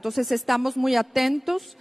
Entonces estamos muy atentos.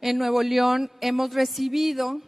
En Nuevo León hemos recibido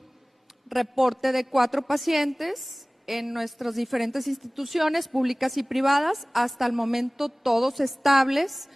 reporte de cuatro pacientes en nuestras diferentes instituciones públicas y privadas, hasta el momento todos estables,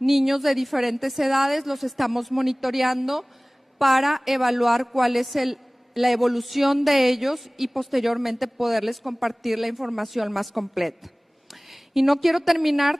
niños de diferentes edades, los estamos monitoreando para evaluar cuál es el, la evolución de ellos y posteriormente poderles compartir la información más completa. Y no quiero terminar